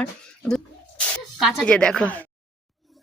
আমার। যে দেখো।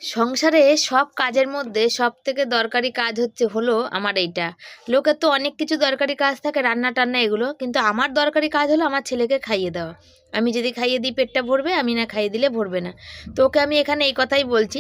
সংসারে সব কাজের মধ্যে সব থেকে দরকারি কাজ হচ্ছে হলো আমার এইটা। লোকের তো অনেক কিছু দরকারি কাজ থাকে রান্না টান্না এগুলো। কিন্তু আমার দরকারি কাজ হলো আমার ছেলেকে খাইয়ে দেওয়া। আমি যদি খাইয়ে দিই, পেটটা ভরবে, আমি না খাইয়ে দিলে ভরবে না। তো ওকে আমি এখানে এই কথাই বলছি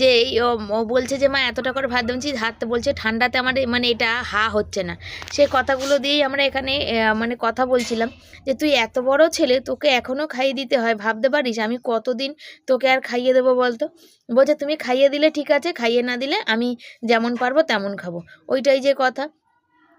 যে, এই ও বলছে যে, মা এতটা করে ভাত দিচ্ছি হাত বলছে ঠান্ডাতে আমার মানে এটা হা হচ্ছে না। সে কথাগুলো দিয়েই আমরা এখানে মানে কথা বলছিলাম যে, তুই এত বড় ছেলে, তোকে এখনও খাইয়ে দিতে হয়, ভাবতে পারিস? আমি কতদিন তোকে আর খাইয়ে দেবো বলতো? বলছে, তুমি খাইয়ে দিলে ঠিক আছে, খাইয়ে না দিলে আমি যেমন পারব তেমন খাব। ওইটাই যে কথা।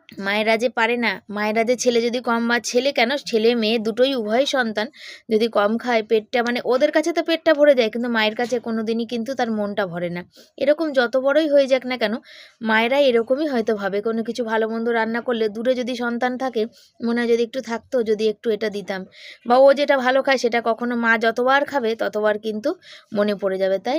মায়েরা যে পারে না, মায়েরা যে ছেলে যদি কম বা ছেলে কেন? ছেলে, মেয়ে দুটোই উভয় সন্তান। যদি কম খায়, পেটটা মানে ওদের কাছে তো পেটটা ভরে যায় কিন্তু মায়ের কাছে কোনো দিনই কিন্তু তার মনটা ভরে না। এরকম যত বড়ই হয়ে যাক না কেন, মায়েরা এরকমই হয়তো ভাবে। কোনো কিছু ভালো মন্দ রান্না করলে দূরে যদি সন্তান থাকে, মনে হয় যদি একটু থাকতো, যদি একটু এটা দিতাম। বা ও যেটা ভালো খায়, সেটা কখনো মা যতবার খাবে, ততবার কিন্তু মনে পড়ে যাবে, তাই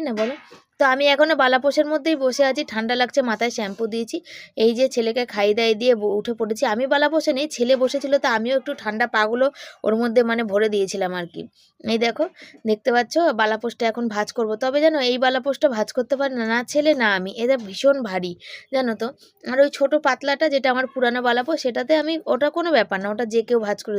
না বলো? তো আমি এখনও বালাপোষের মধ্যেই বসে আছি, ঠান্ডা লাগছে, মাথায় শ্যাম্পু দিয়েছি। এই যে ছেলেকে খাই দাই দিয়ে উঠে পড়েছি। আমি বালাপোষে নেই, ছেলে বসেছিল তো আমিও একটু ঠান্ডা পাগুলো ওর মধ্যে মানে ভরে দিয়েছিলাম আর কি। এই দেখো, দেখতে পাচ্ছ বালাপোষটা এখন ভাজ করব। তবে জানো, এই বালাপোষটা ভাজ করতে পারে না না ছেলে, না আমি। এরা ভীষণ ভারী, জানো তো। আর ওই ছোটো পাতলাটা যেটা আমার পুরানো বালাপোষ সেটাতে আমি, ওটা কোনো ব্যাপার না, ওটা যে কেউ ভাজ করে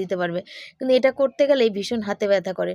দিতে পারবে। কিন্তু এটা করতে গেলেই ভীষণ হাতে ব্যথা করে।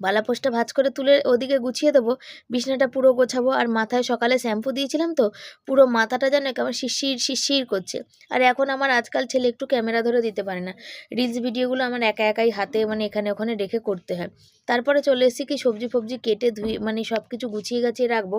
বালাপোষটা ভাজ করে তুলে ওদিকে গুছিয়ে দেবো। বিছনাটা পুরো গোছাবো আর মাথায় সকালে শ্যাম্পু দিয়েছিলাম তো, পুরো মাথাটা যেন কেমন শিরশির শিরশির করছে। আর এখন আমার আজকাল ছেলে একটু ক্যামেরা ধরে দিতে পারে না। রিলস ভিডিওগুলো আমার একা একাই হাতে মানে এখানে ওখানে রেখে করতে হয়। তারপরে চলে এসেছি কি সবজি ফবজি কেটে ধুয়ে মানে সব কিছু গুছিয়ে গাছিয়ে রাখব।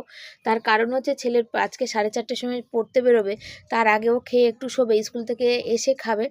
তার কারণ হচ্ছে ছেলের আজকে সাড়ে চারটের সময় পড়তে বেরোবে, তার আগেও খেয়ে একটু শোবে, স্কুল থেকে এসে খাবে।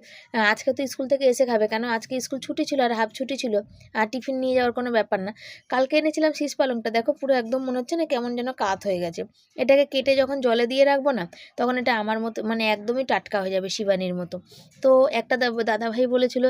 আজকে তো স্কুল থেকে এসে খাবে, কেন আজকে স্কুল ছুটি ছিল আর হাফ ছুটি ছিল। আর টিফিন নিয়ে যাওয়ার কোনো ব্যাপার না। কালকে এনেছিলাম শীষ পালংটা, দেখো পুরো একদম মনে হচ্ছে না কেমন যেন কাত হয়ে গেছে। এটাকে কেটে যখন জলে দিয়ে রাখব না, তখন এটা আমার মতো মানে একদমই টাটকা হয়ে যাবে শিবানীর মতো। তো একটা দাদাভাই বলেছিল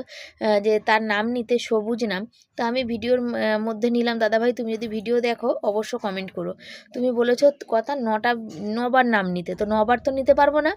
যে তার নাম নিতে সবুজ নাম। তো আমি ভিডিওর মধ্যে নিলাম, দাদাভাই তুমি যদি ভিডিও দেখো অবশ্য কমেন্ট করো। তুমি বলেছ কথা নটা, নবার নাম নিতে, তো নবার তো নিতে পারব না?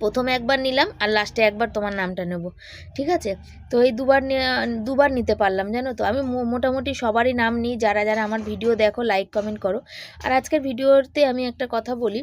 প্রথমে একবার নিলাম আর লাস্টে একবার তোমার নামটা নেব। ঠিক আছে? তো এই দুবার দুবার নিতে পারলাম, জানো তো? আমি মোটামুটি সবারই নাম নিই, যারা যারা আমার ভিডিও দেখো লাইক কমেন্ট করো। আর আজকের ভিডিওতে আমি একটা কথা বলি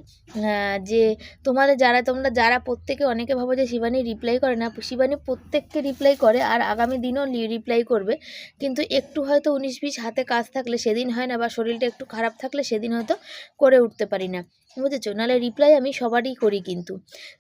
যে তোমাদের যারা, তোমরা যারা প্রত্যেকে অনেকে ভাবো যে শিবানী রিপ্লাই করে না, শিবানী প্রত্যেককে রিপ্লাই করে আর আগামী দিনও রিপ্লাই করবে। কিন্তু একটু হয়তো উনিশ বিশ হাতে কাজ থাকলে সেদিন হয় না বা শরীরটা একটু খারাপ থাকলে সেদিন হয়তো করে উঠতে পারি না। বুঝেছ? নাহলে রিপ্লাই আমি সবারই করি কিন্তু।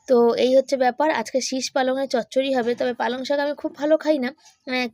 তো এই হচ্ছে ব্যাপার। আজকে শীষ পালংয়ের চচ্চড়ি হবে, তবে পালং শাক আমি খুব ভালো খাই না।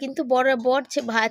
কিন্তু বড় বর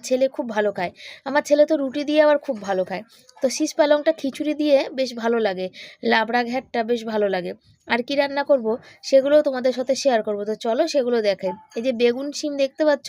ছেলে খুব ভালো খায়। আমার ছেলে তো রুটি দিয়ে আবার খুব ভালো খায়। তো শীষ পালংটা খিচুড়ি দিয়ে বেশ ভালো লাগে। লাবড়া ঘ্যাটটা বেশ ভালো লাগে। আর কি রান্না করব? সেগুলোও তোমাদের সাথে শেয়ার করব। তো চলো সেগুলো দেখে এই যে বেগুন শিম দেখতে পাচ্ছ?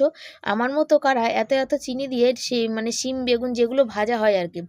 আমার মতো কারা এত এত চিনি দিয়ে সে মানে শিম, বেগুন যেগুলো ভাজা হয় আর কি,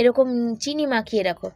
এরকম চিনি মাখিয়ে রাখো।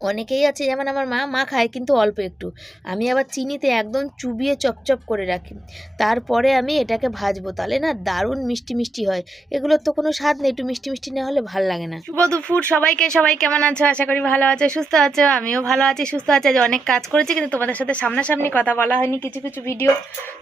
অনেকেই আছে, যেমন আমার মা মা খায় কিন্তু অল্প একটু। আমি আবার চিনিতে একদম চুবিয়ে চপচপ করে রাখি। তারপরে আমি এটাকে ভাজবো। তাহলে না দারুণ মিষ্টি মিষ্টি হয়। এগুলোর তো কোনো স্বাদ নেই, একটু মিষ্টি মিষ্টি না হলে ভালো লাগে না। শুভ দুপুর সবাইকে, সবাই কেমন আছো? আশা করি ভালো আছো, সুস্থ আছো। আমিও ভালো আছি, সুস্থ আছি। আজ অনেক কাজ করেছি, কিন্তু তোমাদের সাথে সামনাসামনি কথা বলা হয়নি। কিছু কিছু ভিডিও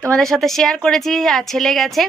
তোমাদের সাথে শেয়ার করেছি। আর ছেলে গেছে।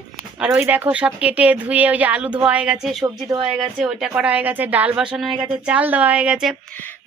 আর ওই দেখো সব কেটে ধুয়ে, ওই যে আলু ধোয়া হয়ে গেছে, সবজি ধোয়া হয়ে গেছে, ওইটা করা হয়ে গেছে, ডাল বসানো হয়ে গেছে, চাল দেওয়া হয়ে গেছে।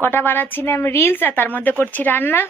কটা বানাচ্ছিলাম রিলস আর তার মধ্যে করছি রান্না।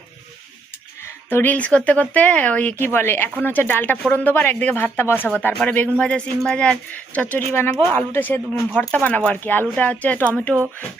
তো রিলস করতে করতে ওই কি বলে, এখন হচ্ছে ডালটা ফোড়ন দেবো আর একদিকে ভাতটা বসাবো। তারপরে বেগুন ভাজা সিম ভাজা আর চচ্চড়ি বানাবো। আলুটা সে ভর্তা বানাবো আর কি। আলুটা হচ্ছে টমেটো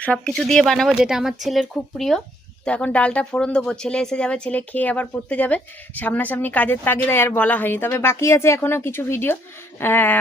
সব কিছু দিয়ে বানাবো, যেটা আমার ছেলের খুব প্রিয়। তো এখন ডালটা ফোড়ন দেবো। ছেলে এসে যাবে, ছেলে খেয়ে আবার পড়তে যাবে। সামনাসামনি কাজের তাগিদায় আর বলা হয়নি। তবে বাকি আছে এখনও কিছু ভিডিও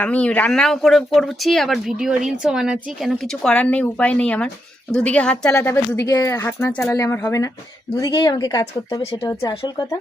আমি রান্নাও করে, করছি, আবার ভিডিও রিলসও বানাচ্ছি। কেন কিছু করার নেই, উপায় নেই আমার। দুদিকে হাত চালাতে হবে, দুদিকে হাত না চালালে আমার হবে না। দুদিকেই আমাকে কাজ করতে হবে, সেটা হচ্ছে আসল কথা।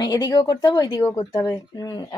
এদিকেও করতে হবে, ওইদিকেও করতে হবে।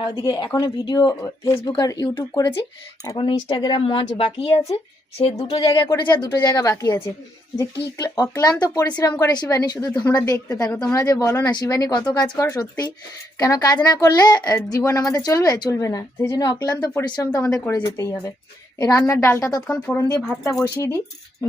ওদিকে এখনও ভিডিও ফেসবুক আর ইউটিউব করেছি। এখনও ইনস্টাগ্রাম মঞ্চ বাকি আছে। সে দুটো জায়গা করেছে আর দুটো জায়গা বাকি আছে। যে কি ক্লা- অক্লান্ত পরিশ্রম করে শিবানী, শুধু তোমরা দেখতে থাকো। তোমরা যে বলো না, শিবানী কত কাজ করো, সত্যি কেন কাজ না করলে জীবন আমাদের চলবে? চলবে না। সেই জন্য অক্লান্ত পরিশ্রম তো আমাদের করে যেতেই হবে। এই রান্নার ডালটা তৎক্ষণ ফোড়ন দিয়ে ভাতটা বসিয়ে দিই।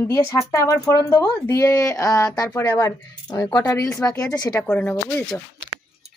দিয়ে শাকটা আবার ফোড়ন দেবো। দিয়ে তারপরে আবার কটা রিলস বাকি আছে, সেটা করে নেব, বুঝেছ?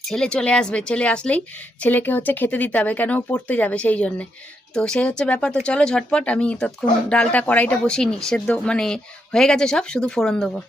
ছেলে চলে আসবে, ছেলে আসলেই ছেলেকে হচ্ছে খেতে দিতে হবে, কেন পড়তে যাবে সেই জন্যে। তো সেই হচ্ছে ব্যাপার, তো চলো ঝটপট, আমি তৎক্ষণ ডালটা কড়াইটা বসিয়ে নিই, সেদ্ধ মানে হয়ে গেছে সব, শুধু ফোড়ন দেবো।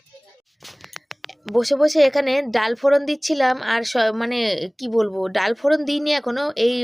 বসে বসে এখানে ডাল ফোড়ন দিচ্ছিলাম আর মানে কি বলব, ডাল ফোড়ন দিইনি এখনও এই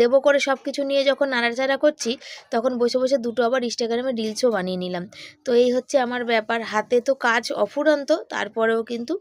দেব করে সব কিছু নিয়ে যখন নাড়াচাড়া করছি, তখন বসে বসে দুটো আবার ইনস্টাগ্রামে রিলসও বানিয়ে নিলাম। তো এই হচ্ছে আমার ব্যাপার। হাতে তো কাজ অফুরন্ত, তারপরেও কিন্তু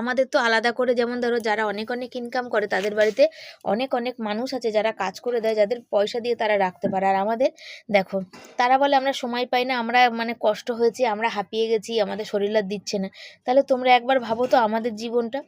আমাদের তো আলাদা করে যেমন ধরো যারা অনেক অনেক ইনকাম করে, তাদের বাড়িতে অনেক অনেক মানুষ আছে যারা কাজ করে দেয়, যাদের পয়সা দিয়ে তারা রাখতে পারে। আর আমাদের, দেখো, তারা বলে আমরা সময় পাই না, আমরা মানে কষ্ট হয়েছে, আমরা হাঁপিয়ে গেছি, আমাদের শরীর আর দিচ্ছে না। তাহলে তোমরা একবার ভাবো তো আমাদের জীবনটা।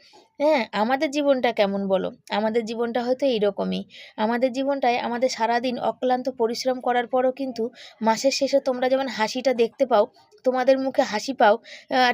হ্যাঁ আমাদের জীবনটা কেমন বলো? আমাদের জীবনটা হয়তো এইরকমই। আমাদের জীবনটায় আমাদের সারাদিন অক্লান্ত পরিশ্রম করার পরও কিন্তু মাসের শেষে তোমরা যেমন হাসিটা দেখতে পাও, তোমাদের মুখে হাসি পাও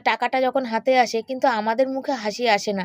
টাকাটা যখন হাতে আসে কিন্তু আমাদের মুখে হাসি আসে না।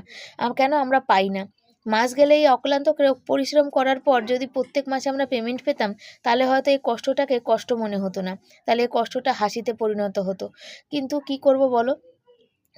কেন আমরা পাই না? মাস গেলে এই অক্লান্ত পরিশ্রম করার পর যদি প্রত্যেক মাসে আমরা পেমেন্ট পেতাম, তাহলে হয়তো এই কষ্টটাকে কষ্ট মনে হতো না। তাহলে এই কষ্টটা হাসিতে পরিণত হতো। কিন্তু কি করব বলো?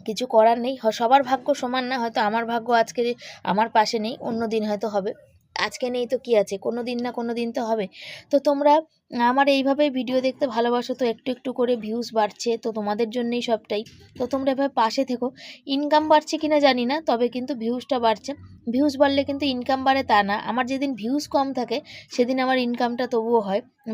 কিছু করার নেই। সবার ভাগ্য সমান না, হয়তো আমার ভাগ্য আজকে আমার পাশে নেই, অন্য দিন হয়তো হবে। আজকে নেই তো কি আছে? কোনো দিন না কোনো দিন তো হবে। তো তোমরা আমার এইভাবে ভিডিও দেখতে ভালোবাসো তো একটু একটু করে ভিউজ বাড়ছে, তো তোমাদের জন্যই সবটাই। তো তোমরা এভাবে পাশে থেকো। ইনকাম বাড়ছে কিনা জানি না, তবে কিন্তু ভিউজটা বাড়ছে। ভিউজ বাড়লে কিন্তু ইনকাম বাড়ে তা না। আমার যেদিন ভিউজ কম থাকে, সেদিন আমার ইনকামটা তবুও হয়।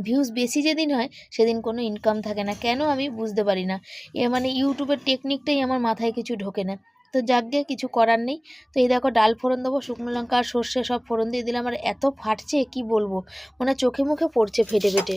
ভিউজ বেশি যেদিন হয়, সেদিন কোনো ইনকাম থাকে না। কেন আমি বুঝতে পারি না। এ মানে ইউটিউবের টেকনিকটাই আমার মাথায় কিছু ঢোকে না। তো যাকগে, কিছু করার নেই। তো এই দেখো, ডাল ফোড়ন দেবো, শুকনো লঙ্কা আর সর্ষে সব ফোড়ন দিয়ে দিলাম। আর এত ফাটছে, কি বলব? মানে চোখে মুখে পড়ছে ফেটে ফেটে।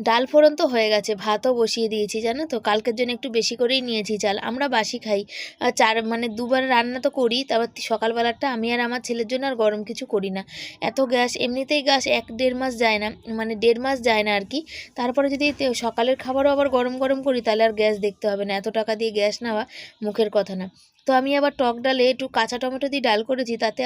ডাল ফোড়ন তো হয়ে গেছে, ভাতও বসিয়ে দিয়েছি, জানো তো? কালকের জন্য একটু বেশি করেই নিয়েছি চাল। আমরা বাসি খাই। আর চার মানে দুবার রান্না তো করি, তারপর সকালবেলাটা আমি আর আমার ছেলের জন্য আর গরম কিছু করি না। এত গ্যাস, এমনিতেই গ্যাস এক দেড় মাস যায় না মানে দেড় মাস যায় না আর কি। তারপরে যদি সকালের খাবারও আবার গরম গরম করি, তাহলে আর গ্যাস দেখতে হবে না। এত টাকা দিয়ে গ্যাস নেওয়া মুখের কথা না। তো আমি আবার টক ডালে একটু কাঁচা টমেটো দিয়ে ডাল করেছি, তাতে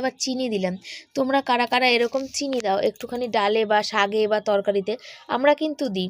আবার চিনি দিলাম। তোমরা কারা কারা এরকম চিনি দাও, একটুখানি ডালে বা শাগে বা তরকারিতে, আমরা কিন্তু দিই।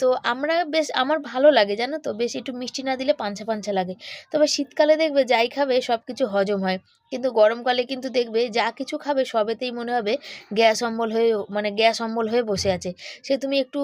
তো আমরা বেশ, আমার ভালো লাগে, জানো তো? বেশ একটু মিষ্টি না দিলে পাঞ্ছা পাঞ্ছা লাগে। তবে শীতকালে দেখবে যাই খাবে সব কিছু হজম হয়। কিন্তু গরমকালে কিন্তু দেখবে যা কিছু খাবে, সবেতেই মনে হবে গ্যাস অম্বল হয়ে মানে গ্যাস অম্বল হয়ে বসে আছে। সে তুমি একটু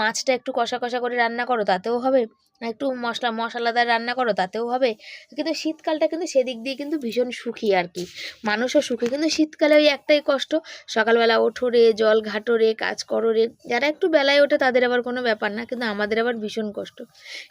মাছটা একটু কষা কষা করে রান্না করো, তাতেও হবে। একটু মশলা, মশলাদার রান্না করো, তাতেও হবে। কিন্তু শীতকালটা কিন্তু সেদিক দিয়ে কিন্তু ভীষণ সুখী আর কি। মানুষও সুখী। কিন্তু শীতকালে ওই একটাই কষ্ট, সকালবেলা ওঠো রে, জল ঘাটো রে, কাজ করো রে। যারা একটু বেলায় ওঠে তাদের আবার কোনো ব্যাপার না, কিন্তু আমাদের আবার ভীষণ কষ্ট।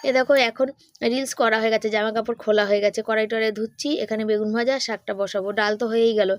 এ দেখো, এখন রিলস করা হয়ে গেছে জামা কাপড় খোলা হয়ে গেছে, কড়াই টড়াই ধুচ্ছি, এখানে বেগুন ভাজা, শাকটা বসাবো, ডাল তো হয়েই গেল।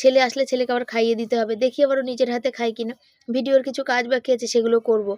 ছেলে আসলে ছেলেকে আবার খাইয়ে দিতে হবে, দেখি আবারও নিজের হাতে খাই কিনা। ভিডিওর কিছু কাজ বাকি আছে, সেগুলো করব।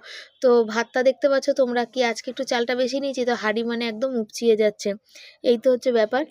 তো ভাতটা দেখতে পাচ্ছ তোমরা কি? আজকে একটু চালটা বেশি নিয়েছি, তো হাঁড়ি মানে একদম উপচিয়ে যাচ্ছে। এই তো হচ্ছে ব্যাপার।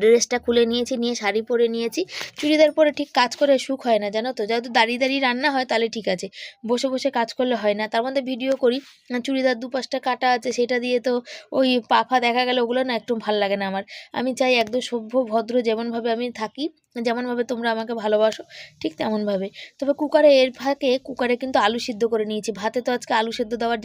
ড্রেসটা খুলে নিয়েছি, নিয়ে শাড়ি পরে নিয়েছি। চুড়িদার পরে ঠিক কাজ করে সুখ হয় না, জানো তো? যেহেতু দাঁড়িয়ে দাঁড়িয়ে রান্না হয়, তাহলে ঠিক আছে। বসে বসে কাজ করলে হয় না। তার মধ্যে ভিডিও করি চুড়িদার দুপাশটা কাটা আছে, সেটা দিয়ে তো ওই পাফা দেখা গেলে, ওগুলো না একটু ভালো লাগে না আমার। আমি চাই একদম সভ্য, ভদ্র যেমনভাবে আমি থাকি যেমনভাবে তোমরা আমাকে ভালোবাসো, ঠিক তেমনভাবে। তবে কুকারে এর ফাঁকে কুকারে কিন্তু আলু সিদ্ধ করে নিয়েছি। ভাতে তো আজকে আলু সিদ্ধ দেওয়ার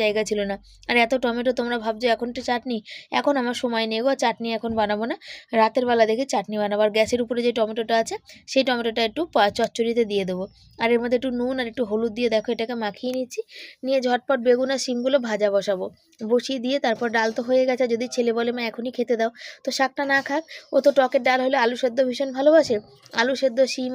জায়গা ছিল না। আর এত টমেটো তোমরা ভাবছ, এখন তো চাটনি, এখন আমার সময় নেই গো, চাটনি এখন বানাবো না। রাতের বেলা দেখে চাটনি বানাবো। আর গ্যাসের উপরে যে টমেটোটা আছে, সেই টমেটোটা একটু চচ্চড়িতে দিয়ে দেবো। আর এর মধ্যে একটু নুন আর একটু হলুদ দিয়ে দেখো, এটাকে মাখিয়ে নিচ্ছি। নিয়ে ঝটপট বেগুন আর শিমগুলো ভাজা বসাবো। বসিয়ে দিয়ে তারপর ডাল তো হয়ে গেছে। যদি ছেলে বলে, মা, এখনই খেতে দাও। তো শাকটা না খাক, ও তো টকের ডাল হলে আলু সেদ্ধ ভীষণ ভালোবাসে। আলু সেদ্ধ, শিম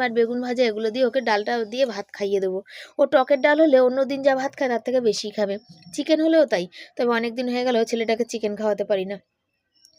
আর বেগুন ভাজা, এগুলো দিয়ে ওকে ডালটা দিয়ে ভাত খাইয়ে দেবো। ও টকের ডাল হলে অন্য দিন যা ভাত খায় তার থেকে বেশি খাবে। চিকেন হলেও তাই, তবে অনেক দিন হয়ে গেল ছেলেটাকে চিকেন খাওয়াতে পারি না।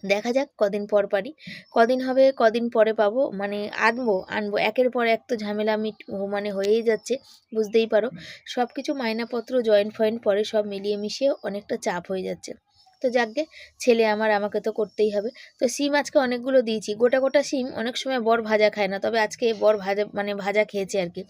দেখা যাক কদিন পর পারি। কদিন হবে, কদিন পরে পাবো মানে আনব আনব। একের পর এক তো ঝামেলা আমি মানে হয়েই যাচ্ছে, বুঝতেই পারো। সব কিছু মায়নাপত্র জয়েন্ট ফয়েন্ট, পরে সব মিলিয়ে মিশিয়ে অনেকটা চাপ হয়ে যাচ্ছে। তো যাকগে, ছেলে আমার, আমাকে তো করতেই হবে। তো সিম আজকে অনেকগুলো দিয়েছি। গোটা গোটা সিম অনেক সময় বর ভাজা খায় না, তবে আজকে বর ভাজা মানে ভাজা খেয়েছে আর কি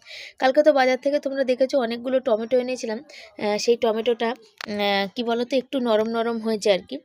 কালকে তো বাজার থেকে তোমরা দেখেছ, অনেকগুলো টমেটো এনেছিলাম। সেই টমেটোটা কি বলতো, একটু নরম নরম হয়েছে আর কি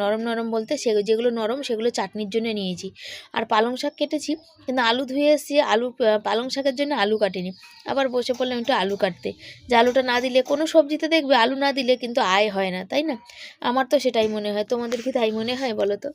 নরম নরম বলতে সে, যেগুলো নরম, সেগুলো চাটনির জন্য নিয়েছি। আর পালং শাক কেটেছি, কিন্তু আলু ধুয়ে এসেছি, আলু পালং শাকের জন্য আলু কাটিনি। আবার বসে পড়লাম একটু আলু কাটতে। যে আলুটা না দিলে, কোনো সবজিতে দেখবে আলু না দিলে কিন্তু আয় হয় না, তাই না? আমার তো সেটাই মনে হয়। তোমাদের কি তাই মনে হয় বলো তো?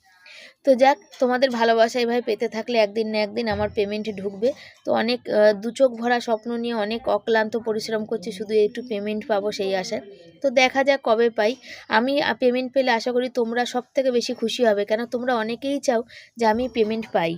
তো যাক, তোমাদের ভালোবাসা এভাবে পেতে থাকলে একদিন না একদিন আমার পেমেন্ট ঢুকবে। তো অনেক দুচোখ ভরা স্বপ্ন নিয়ে অনেক অক্লান্ত পরিশ্রম করছি, শুধু একটু পেমেন্ট পাবো সেই আশায়। তো দেখা যাক কবে পাই। আমি পেমেন্ট পেলে আশা করি তোমরা সব থেকে বেশি খুশি হবে, কেন তোমরা অনেকেই চাও যে আমি পেমেন্ট পাই।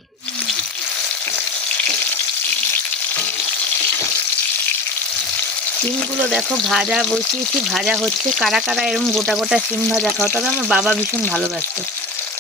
সিমগুলো দেখো ভাজা বসিয়েছি, ভাজা হচ্ছে কারা কারা এরকম গোটা গোটা সিম ভাজা খাও, তবে আমার বাবা ভীষণ ভালোবাসতো।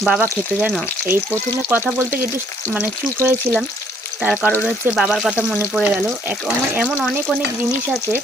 বাবা খেতে জানো? এই প্রথমে কথা বলতে একটু মানে চুপ হয়েছিলাম, তার কারণ হচ্ছে বাবার কথা মনে পড়ে গেল। এক এমন অনেক অনেক জিনিস আছে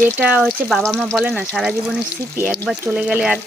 যেটা হচ্ছে বাবা মা বলে না, সারা জীবনের স্মৃতি, একবার চলে গেলে আর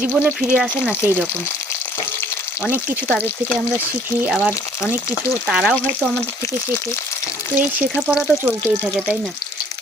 জীবনে ফিরে আসে না সেই রকম। অনেক কিছু তাদের থেকে আমরা শিখি, আবার অনেক কিছু তারাও হয়তো আমাদের থেকে শেখে। তো এই শেখাপড়া তো চলতেই থাকে, তাই না?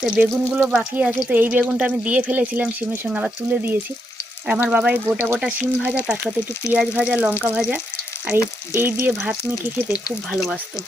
তো বেগুনগুলো বাকি আছে, তো এই বেগুনটা আমি দিয়ে ফেলেছিলাম সিমের সঙ্গে, আবার তুলে দিয়েছি। আর আমার বাবা এই গোটা গোটা সিম ভাজা, তার সাথে একটু পেঁয়াজ ভাজা, লঙ্কা ভাজা, আর এই এই দিয়ে ভাত মেখে খেতে খুব ভালোবাসতো।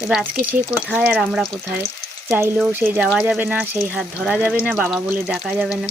তবে আজকে সে কোথায় আর আমরা কোথায়? চাইলেও সে যাওয়া যাবে না, সেই হাত ধরা যাবে না, বাবা বলে ডাকা যাবে না।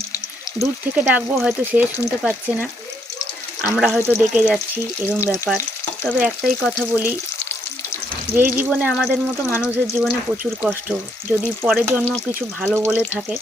দূর থেকে ডাকবো, হয়তো সে শুনতে পাচ্ছে না। আমরা হয়তো ডেকে যাচ্ছি এরকম ব্যাপার। তবে একটাই কথা বলি যেই জীবনে আমাদের মতো মানুষের জীবনে প্রচুর কষ্ট, যদি পরের জন্য কিছু ভালো বলে থাকে,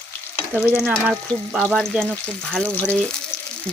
তবে যেন আমার খুব আবার যেন খুব ভালো ঘরে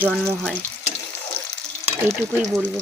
জন্ম হয়। এইটুকুই বলব।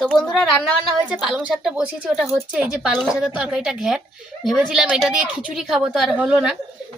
তো বন্ধুরা রান্না বান্না হয়েছে, পালং শাকটা বসিয়েছি, ওটা হচ্ছে এই যে পালং শাকের তরকারিটা ঘ্যাট। ভেবেছিলাম এটা দিয়ে খিচুড়ি খাব, তো আর হলো না।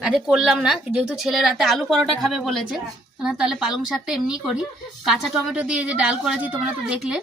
আরে করলাম না, যেহেতু ছেলে রাতে আলু পরোটা খাবে বলেছে, না, তাহলে পালং শাকটা এমনি করি। কাঁচা টমেটো দিয়ে যে ডাল করেছি, তোমরা তো দেখলে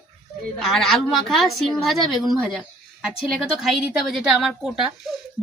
আর আলু মাখা সিম ভাজা, বেগুন ভাজা। আর ছেলেকে তো খাইয়ে দিতে হবে, যেটা আমার কোটা।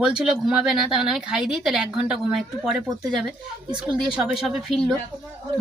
বলছিল ঘুমাবে না তখন আমি খাই দিই, তাহলে এক ঘণ্টা ঘুমায়, একটু পরে পড়তে যাবে। স্কুল দিয়ে সবে সবে ফিরলো।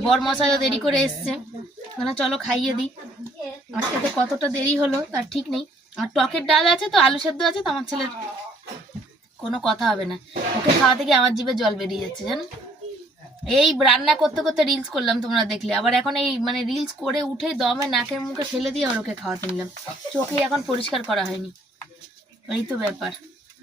বর মশাইও দেরি করে এসছে। মানে চলো খাইয়ে দিই। আজকে তো কতটা দেরি হলো, তার ঠিক নেই। আর টকের ডাল আছে তো, আলু সেদ্ধ আছে, তো আমার ছেলের কোনো কথা হবে না। ওকে খাওয়াতে গিয়ে আমার জিভে জল বেরিয়ে যাচ্ছে, জানো? এই রান্না করতে করতে রিলস করলাম তোমরা দেখলে। আবার এখন এই মানে রিলস করে উঠে দমে নাকের মুখে ফেলে দিয়ে ওর ওকে খাওয়াতে নিলাম। চোখে এখন পরিষ্কার করা হয়নি। এই তো ব্যাপার।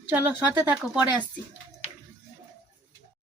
চলো, সাথে থাকো, পরে আসছি।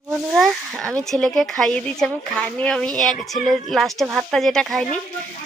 বন্ধুরা, আমি ছেলেকে খাইয়ে দিচ্ছি আমি খাইনি, আমি এক ছেলে লাস্টে ভাতটা যেটা খাইনি,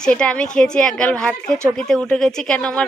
সেটা আমি খেয়েছি, এক গাল ভাত খেয়ে চকিতে উঠে গেছি, কেন আমার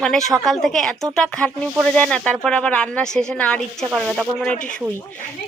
মানে সকাল থেকে এতটা খাটনি পড়ে যায় না, তারপর আবার রান্নার শেষে না আর ইচ্ছা করবে তখন মানে একটু শুই।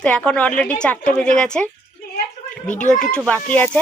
তো এখন অলরেডি চারটে বেজে গেছে। ভিডিওর কিছু বাকি আছে।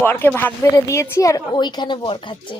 বরকে ভাত বেড়ে দিয়েছি আর ওইখানে বর খাচ্ছে।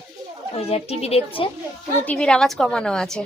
ওই যে টিভি দেখছে, কিন্তু টিভির আওয়াজ কমানো আছে।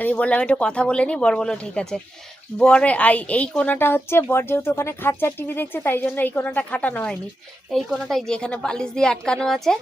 আমি বললাম, একটু কথা বলে নি, বর বলল, ঠিক আছে। বর এই কোনাটা হচ্ছে, বর যেহেতু ওখানে খাচ্ছে আর টিভি দেখছে, তাই জন্য এই কোনাটা খাটানো হয়নি। এই কোনাটাই যে এখানে বালিশ দিয়ে আটকানো আছে,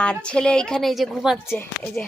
আর ছেলে এইখানে এই যে ঘুমাচ্ছে, এই যে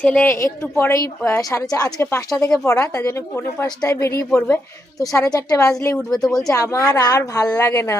ছেলে একটু পরেই সাড়ে চার আজকে পাঁচটা থেকে পড়া, তাই জন্য পৌনে পাঁচটায় বেরিয়ে পড়বে। তো সাড়ে চারটে বাজলেই উঠবে, তো বলছে আমার আর ভালো লাগে না।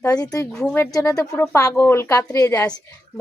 তা বলছি, তুই ঘুমের জন্য তো পুরো পাগল কাতরিয়ে যাস।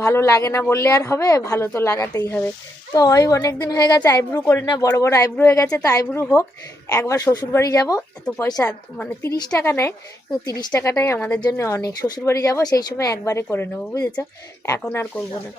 ভালো লাগে না বললে আর হবে, ভালো তো লাগাতেই হবে। তো ওই অনেক দিন হয়ে গেছে, আইব্রু করি না, বড় বড় আইব্রু হয়ে গেছে, তো আইব্রু হোক, একবার শ্বশুর বাড়ি যাব, এত পয়সা মানে তিরিশ টাকা নেয়, তো তিরিশ টাকাটাই আমাদের জন্য অনেক। শ্বশুরবাড়ি যাব, সেই সময় একবারে করে নেব, বুঝেছ? এখন আর করব না।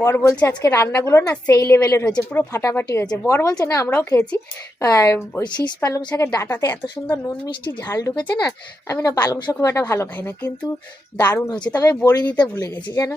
বর বলছে আজকে রান্নাগুলো না সেই লেভেলের হয়েছে, পুরো ফাটাফাটি হয়েছে। বর বলছে, না, আমরাও খেয়েছি। ওই শীষ পালং শাকের ডাটাতে এত সুন্দর নুন মিষ্টি ঝাল ঢুকেছে না, আমি না পালং শাক খুব একটা ভালো খাই না, কিন্তু দারুণ হয়েছে। তবে বড়ি দিতে ভুলে গেছি, জানো?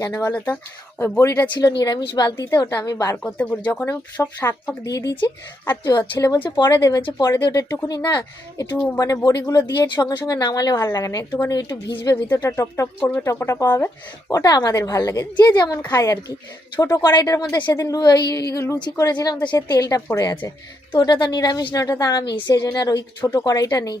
কেন বলো তো? ওই বড়িটা ছিল নিরামিষ বালতিতে, ওটা আমি বার করতে বলি। যখন আমি সব শাক ফাক দিয়ে দিয়েছি, আর ছেলে বলছে, পরে দেবে যে পরে দিয়ে ওটা একটুখানি না, একটু মানে বড়িগুলো দিয়ে সঙ্গে সঙ্গে নামালে ভালো লাগে না। একটুখানি একটু ভিজবে, ভিতরটা টপ টপ করবে, টপা হবে, ওটা আমাদের ভালো লাগে। যে যেমন খায় আর কি। ছোট কড়াইটার মধ্যে সেদিন লু- লুচি করেছিলাম, তো সে তেলটা পড়ে আছে। তো ওটা তো নিরামিষ না, ওটা তো আমি সেই জন্য আর ওই ছোটো কড়াইটা নেই।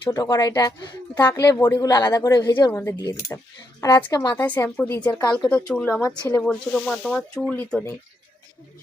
ছোটো কড়াইটা থাকলে বড়িগুলো আলাদা করে ভেজে ওর মধ্যে দিয়ে দিতাম। আর আজকে মাথায় শ্যাম্পু দিয়েছে, আর কালকে তো চুল, আমার ছেলে বলছিল মা তোমার চুলই তো নেই।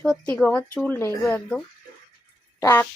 সত্যি গো, আমার চুল নেই গো একদম। টাক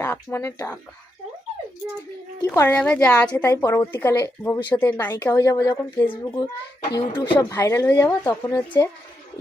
টাক মানে টাক। কি করা যাবে? যা আছে তাই পরবর্তীকালে ভবিষ্যতে নায়িকা হয়ে যাব, যখন ফেসবুক ইউটিউব সব ভাইরাল হয়ে যাব, তখন হচ্ছে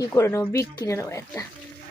ই করে নেব, বিগ কিনে নেব একটা।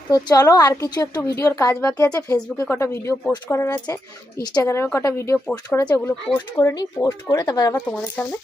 তো চলো, আর কিছু একটু ভিডিওর কাজ বাকি আছে। ফেসবুকে কটা ভিডিও পোস্ট করার আছে ইনস্টাগ্রামে কটা ভিডিও পোস্ট করার আছে, ওগুলো পোস্ট করে নিই পোস্ট করে তারপর আবার তোমাদের সামনে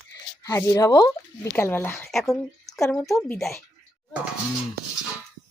হাজির হব বিকালবেলা। এখনকার মতো বিদায়।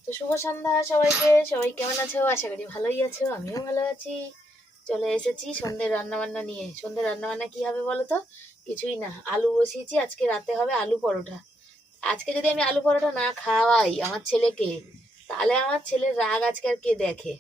তো শুভ সন্ধ্যা সবাইকে। সবাই কেমন আছো? আশা করি ভালোই আছো, আমিও ভালো আছি। চলে এসেছি সন্ধ্যের রান্নাবান্না নিয়ে। সন্ধ্যের রান্নাবান্না কি হবে বলো তো? কিছুই না, আলু বসিয়েছি, আজকে রাতে হবে আলু পরোটা। আজকে যদি আমি আলু পরোটা না খাওয়াই আমার ছেলেকে, তাহলে আমার ছেলের রাগ আজকে আর কে দেখে?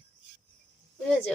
বুঝেছ?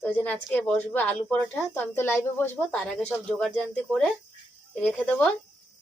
তো ওই জন্য আজকে বসবো আলু পরোটা। তো আমি তো লাইভে বসবো, তার আগে সব জোগাড় জানতে করে রেখে দেবো।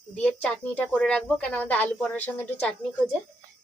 দিয়ে চাটনিটা করে রাখব। কেন আমাদের আলু পরোটার সঙ্গে একটু চাটনি খোঁজে।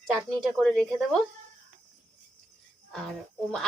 চাটনিটা করে রেখে দেবো। আর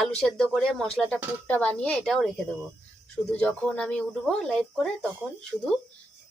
আলু সেদ্ধ করে মশলাটা, পুরটা বানিয়ে এটাও রেখে দেবো। শুধু যখন আমি উঠবো লাইভ করে, তখন শুধু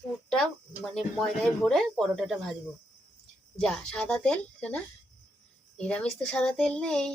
পুরটা মানে ময়দায় ভরে পরোটাটা ভাজবো। যা, সাদা তেল না? নিরামিষ তো সাদা তেল নেই।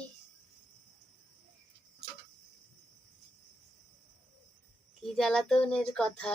কি জ্বালাতনের কথা?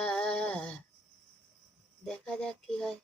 দেখা যাক কি হয়।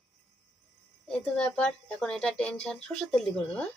এই তো ব্যাপার, এখন এটা টেনশন সরষের তেল দিয়ে করে দেবো হ্যাঁ?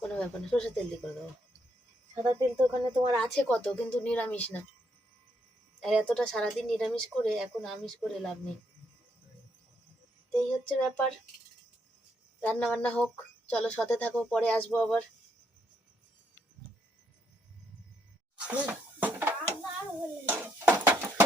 কোনো ব্যাপার না, সরষের তেল দিয়ে করে দেবো। সাদা তেল তো ওখানে তোমার আছে কত, কিন্তু নিরামিষ না। আর এতটা সারাদিন নিরামিষ করে, এখন আমিষ করে লাভ নেই। এই হচ্ছে ব্যাপার। রান্না বান্না হোক, চলো সাথে থাকো, পরে আসব আবার।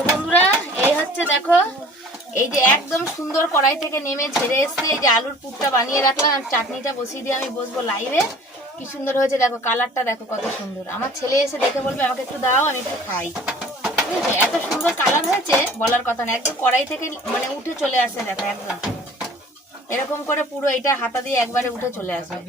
বন্ধুরা, এই হচ্ছে দেখো এই যে একদম সুন্দর কড়াই থেকে নেমে ছেড়ে এসছে এই যে আলুর পুরটা বানিয়ে রাখলাম, আর চাটনিটা বসিয়ে দিয়ে আমি বসবো লাইভে কি সুন্দর হয়েছে, দেখো কালারটা দেখো কত সুন্দর। আমার ছেলে এসে দেখে বলবে, আমাকে একটু দাও, আমি একটু খাই। এত সুন্দর কালার হয়েছে, বলার কথা না, একদম কড়াই থেকে মানে উঠে চলে আসে, দেখো, একদম। এরকম করে পুরো এটা হাতা দিয়ে একবারে উঠে চলে আসবে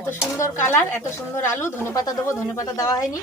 এত সুন্দর কালার এত সুন্দর আলু ধনেপাতা দেবো ধনেপাতা দেওয়া হয়নি।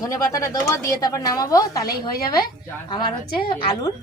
ধনেপাতাটা দেবো, দিয়ে তারপর নামাবো, তাহলেই হয়ে যাবে। আমার হচ্ছে আলুর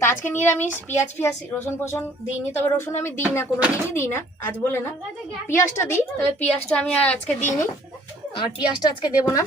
তা আজকে নিরামিষ পেঁয়াজ ফিয়াজ রসুন ফসুন দিইনি তবে রসুন আমি দিই না কোনো দিনই দিই না আজ বলে না। পেঁয়াজটা দিই তবে পেঁয়াজটা আমি আজকে দিইনি। আমার পেঁয়াজটা আজকে দেবো না।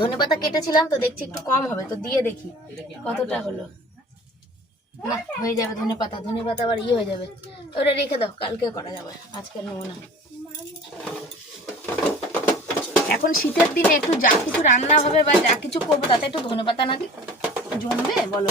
ধনেপাতা কেটেছিলাম তো দেখছি একটু কম হবে তো দিয়ে দেখি কতটা হলো। না হয়ে যাবে ধনে পাতা ধনে পাতা আবার ইয়ে হয়ে যাবে। ওটা রেখে দাও কালকে করা যাবে আজকে নেব না। এখন শীতের দিনে একটু যা কিছু রান্না হবে বা যা কিছু করব তাতে একটু ধনে পাতা না জমবে? বলো।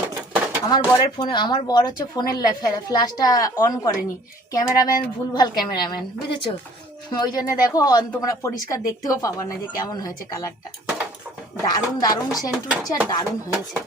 আমার বরের ফোনে, আমার বর হচ্ছে ফোনের ফ্ল্যাশটা অন করেনি। ক্যামেরাম্যান, ভুলভাল ক্যামেরাম্যান, বুঝেছ? ওই জন্য দেখো, অন- তোমরা পরিষ্কার দেখতেও পাবা না যে কেমন হয়েছে কালারটা। দারুণ দারুণ সেন্ট উঠছে আর দারুণ হয়েছে।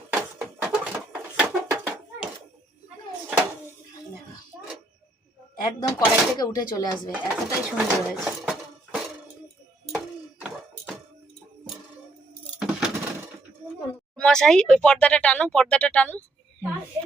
একদম কড়াই থেকে উঠে চলে আসবে, এতটাই সুন্দর হয়েছে। মশাই, ওই পর্দাটা টানো পর্দাটা টানো।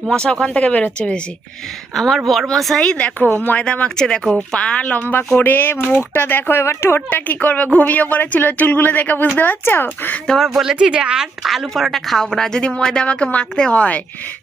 মশা ওখান থেকে বেরোচ্ছে বেশি। আমার বর মশাই, দেখো, ময়দা মাখছে, দেখো, পা লম্বা করে মুখটা দেখো, এবার ঠোঁটটা কি করবে? ঘুমিয়ে পড়েছিল, চুলগুলো দেখে বুঝতে পারছ? তোমার বলেছি যে, আর আলু পরোটা খাব না। যদি ময়দা আমাকে মাখতে হয়,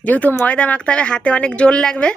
যেহেতু ময়দা মাখতে হবে, হাতে অনেক জোর লাগবে।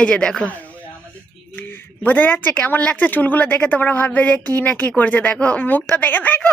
এই যে দেখো বোঝা যাচ্ছে কেমন লাগছে চুলগুলো দেখে তোমরা ভাববে যে কি না কি করছে, দেখো, মুখটা দেখে দেখো।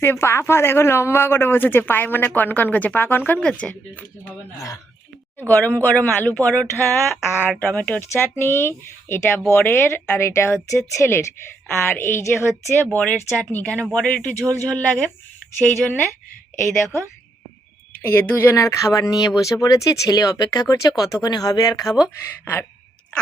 সে পা পা দেখো লম্বা করে বসেছে, পায়ে মনে কনকন করছে। পা কনকন করছে? গরম গরম আলু পরোটা আর টমেটোর চাটনি, এটা বরের আর এটা হচ্ছে ছেলের। আর এই যে হচ্ছে বরের চাটনি, কেন বরের একটু ঝোল ঝোল লাগে, সেই জন্যে এই দেখো, এই যে দুজনার খাবার নিয়ে বসে পড়েছি, ছেলে অপেক্ষা করছে কতক্ষণে হবে আর খাব। আর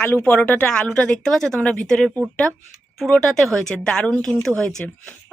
আলু পরোটাটা, আলুটা দেখতে পাচ্ছ তোমরা ভিতরের পুরটা? পুরোটাতে হয়েছে, দারুণ কিন্তু হয়েছে।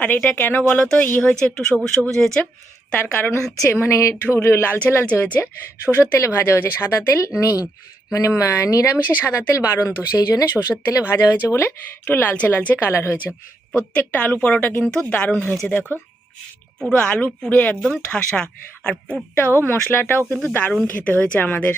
আর এটা কেন বলো তো ই হয়েছে একটু সবুজ সবুজ হয়েছে। তার কারণ হচ্ছে মানে একটু লালচে লালচে হয়েছে। সর্ষের তেলে ভাজা হয়েছে, সাদা তেল নেই। মানে নিরামিষে সাদা তেল বারণ তো সেই জন্য সর্ষের তেলে ভাজা হয়েছে বলে একটু লালচে লালচে কালার হয়েছে। প্রত্যেকটা আলু পরোটা কিন্তু দারুণ হয়েছে, দেখো। পুরো আলু পুরে একদম ঠাসা। আর পুরটাও, মশলাটাও কিন্তু দারুণ খেতে হয়েছে আমাদের।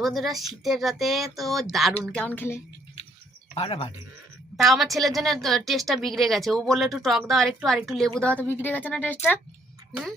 তো বন্ধুরা শীতের রাতে তো দারুণ। কেমন খেলে? তাও আমার ছেলের জন্য টেস্টটা বিগড়ে গেছে। ও বলল একটু টক দাও আর একটু আর একটু লেবু দাও তো বিগড়ে গেছে না টেস্টটা? হুম?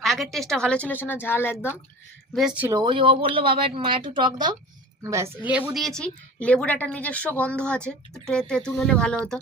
আগের টেস্টটা ভালো ছিল না ঝাল একদম। বেশ ছিল। ওই যে ও বলল বাবা মা একটু টক দাও। ব্যাস লেবু দিয়েছি। লেবুর একটা নিজস্ব গন্ধ আছে। তো তে- তেঁতুল হলে ভালো হতো।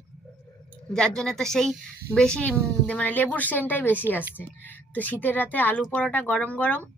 যার জন্য তো সেই বেশি মানে লেবুর সেন্টটাই বেশি আসছে। তো শীতের রাতে আলু পরোটা গরম গরম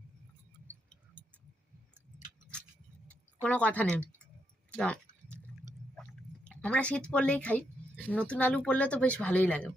কোনো কথা নেই। আমরা শীত পড়লেই খাই, নতুন আলু পড়লে তো বেশ ভালোই লাগে।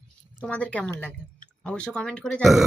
তোমাদের কেমন লাগে? অবশ্য কমেন্ট করে জানো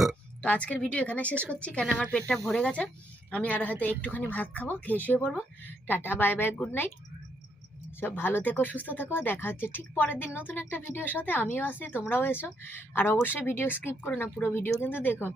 তো আজকের ভিডিও এখানে শেষ করছি। কেন আমার পেটটা ভরে গেছে, আমি আর হয়তো একটুখানি ভাত খাব, খেয়ে শুয়ে পড়ব। Tata bye bye good night সব ভালো থেকো, সুস্থ থেকো। দেখা হচ্ছে ঠিক পরের দিন নতুন একটা ভিডিওর সাথে। আমিও আসি তোমরাও এসো। আর অবশ্যই ভিডিও স্কিপ করো না, পুরো ভিডিও কিন্তু দেখো।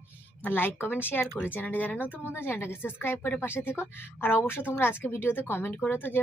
লাইক, কমেন্ট, শেয়ার করে চ্যানেলে যারা নতুন বন্ধু, চ্যানেলটাকে সাবস্ক্রাইব করে পাশে থেকো। আর অবশ্যই তোমরা আজকে ভিডিওতে কমেন্ট করো তো যে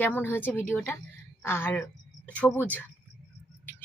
কেমন হয়েছে ভিডিওটা। আর সবুজ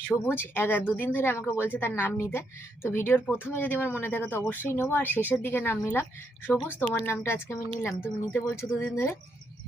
সবুজ, এক দুদিন ধরে আমাকে বলছে তার নাম নিতে। তো ভিডিওর প্রথমে যদি আমার মনে থাকে তো অবশ্যই নেব। আর শেষের দিকে নাম নিলাম। সবুজ, তোমার নামটা আজকে আমি নিলাম। তুমি নিতে বলছো দুদিন ধরে।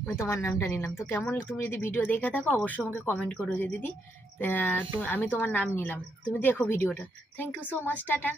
আমি তোমার নামটা নিলাম। তো কেমন তুমি যদি ভিডিও দেখে থাকো, অবশ্যই আমাকে কমেন্ট করো যে দিদি আমি তোমার নাম নিলাম। তুমি দেখো ভিডিওটা thank you so much tata.